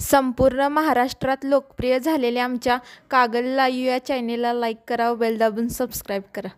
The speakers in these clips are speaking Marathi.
संपूर्ण महाराष्ट्रात लोकप्रिय झालेल्या आमच्या कागल लाईव्ह या चॅनेलला लाईक करा बेल दाबून सबस्क्राईब करा.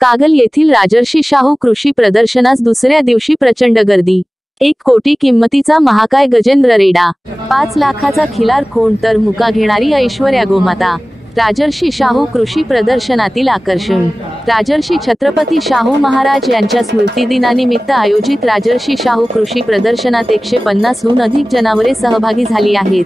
कागल येथील राजर्षी शाहू कृषी प्रदर्शनास दुसऱ्या दिवशी प्रचंड गर्दी. एक कोटी किंमतीचा महाकाय गजेंद्र रेडा. पाच लाखाचा खिलार खोंड तर मुका घेणारी ऐश्वर्या गोमाता. राजर्षी शाहू कृषी प्रदर्शनातील आकर्षण. राजर्षी छत्रपती शाहू महाराज यांच्या स्मृतिदिनानिमित्त आयोजित राजर्षी शाहू कृषी प्रदर्शनात एकशे पन्नासहून अधिक जनावरे सहभागी झाली आहेत.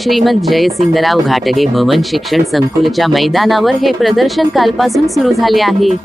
श्रीमंत जयसिंगराव घाटगे भवन शिक्षण संकुलच्या मैदानावर हे प्रदर्शन कालपासून सुरू झाले आहे.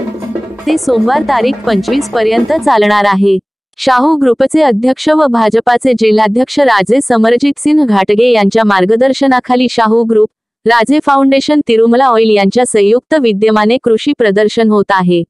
ते सोमवार तारीख पंचवीसपर्यंत चालणार आहे. शाहू ग्रुपचे अध्यक्ष व भाजपाचे जिल्हाध्यक्ष राजे समरजित सिंह घाटगे यांच्या मार्गदर्शनाखाली Shahu group Raje foundation Tirumala oil यांच्या संयुक्त विद्यमाने कृषी प्रदर्शन होत आहे.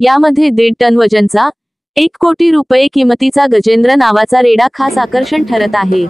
यामध्ये दीड टन वजनचा एक कोटी रुपये किमतीचा गजेंद्र नावाचा रेडा खास आकर्षण ठरत आहे.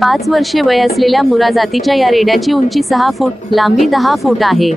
पाच वर्षे वय असलेल्या मुरा जातीच्या या रेड्याची उंची सहा फूट लांबी दहा फूट आहे.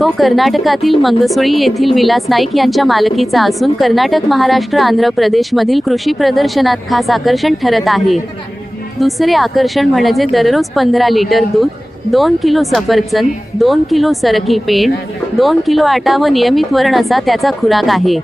तो कर्नाटकातील मंगसुळी येथील विलास नाईक यांच्या मालकीचा असून कर्नाटक महाराष्ट्र आंध्र प्रदेशमधील कृषी प्रदर्शनात खास आकर्षण ठरत आहे. दुसरे आकर्षण म्हणजे दररोज पंधरा लिटर दूध दोन किलो सफरचंद दोन किलो सरकी पेंड दोन किलो आटा व नियमित वरण असा त्याचा खुराक आहे.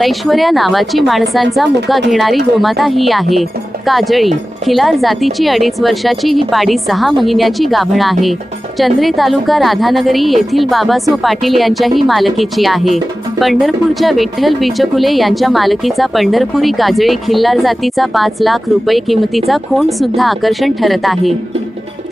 ऐश्वर्या नावाची माणसांचा मुका घेणारी गोमाता ही आहे. काजळी खिलार जातीची अडीच वर्षाची ही पाडी सहा महिन्याची गाभण आहे. चंद्रे तालुका राधानगरी येथील बाबासो पाटील यांच्याही मालकीची आहे. पंढरपूरच्या विठ्ठल बिचकुले यांच्या मालकीचा पंढरपुरी काजळी खिल्लार जातीचा पाच लाख रुपये किमतीचा खोंड सुद्धा आकर्षण ठरत आहे.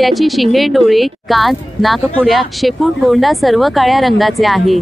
त्याची शिंगे डोळे कान नाकपुड्या शेपूट गोंडा सर्व काळ्या रंगाचे आहे.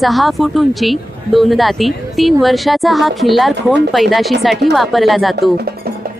सहा फूट उंची दोन दाती तीन वर्षाचा हा खिल्लार खोंड पैदाशीसाठी वापरला जातो.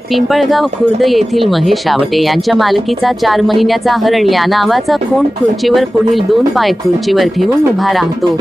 पिंपळगाव खुर्द येथील महेश आवटे यांच्या मालकीचा चार महिन्याचा हरण या नावाचा खोंड खुर्चीवर पुढील दोन पाय खुर्चीवर ठेवून उभा राहतो.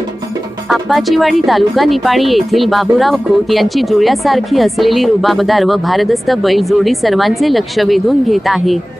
आप्पाचीवाडी तालुका निपाणी येथील बाबूराव खोत यांची जुळ्यासारखी असलेली रुबाबदार व भारदस्त बैल जोडी सर्वांचे लक्ष वेधून घेत आहे.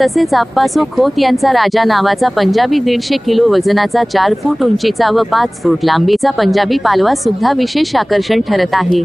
तसेच आप्पासो खोत यांचा राजा नावाचा पंजाबी दीडशे किलो वजनाचा चार फूट उंचीचा व पाच फूट लांबीचा पंजाबी पालवा सुद्धा विशेष आकर्षण ठरत आहे.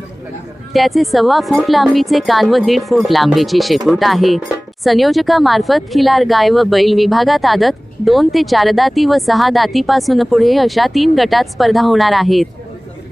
त्याचे सव्वा फूट लांबीचे कान व दीड फूट लांबीची शेपूट आहे. संयोजकामार्फत खिलार गाय व बैल विभागात आदत दोन ते चार दाती व सहा दातीपासून पुढे अशा तीन गटात स्पर्धा होणार आहेत.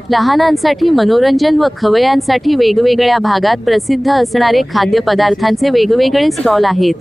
लहानांसाठी मनोरंजन व खवयांसाठी वेगवेगळ्या भागात प्रसिद्ध असणारे खाद्यपदार्थांचे वेगवेगळे स्टॉल आहेत.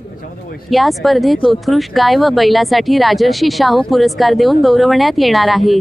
या स्पर्धेत उत्कृष्ट गाय व बैलासाठी राजर्षी शाहू पुरस्कार देऊन गौरवण्यात येणार आहे.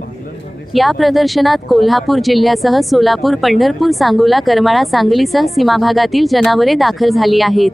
या प्रदर्शनात कोल्हापूर जिल्ह्यासह सोलापूर पंढरपूर सांगोला करमाळा सांगलीसह सीमाभागातील जनावरे दाखल झाली आहेत.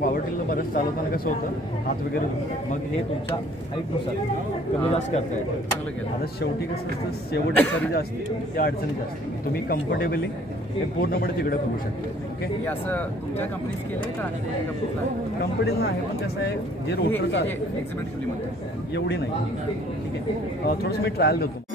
पॉवर्टीला बरंच चालवताना कसं होतं हात वगैरे. मग हे तुमच्या हाईटनुसार कमी जास्त करता येतं आता शेवटी कसं असतं शेवटची सरी जी असते ती अडचणीची असते. तुम्ही कम्फर्टेबली हे पूर्णपणे तिकडे करू शकता. ओके हे असं तुमच्या कंपनीच केलंय का आणि कंपनीज आहे कंपनीचं आहे पण कसं आहे जे आहे एक्झिबिट एवढी नाही. ठीक आहे. थोडंसं मी ट्रायल देतो.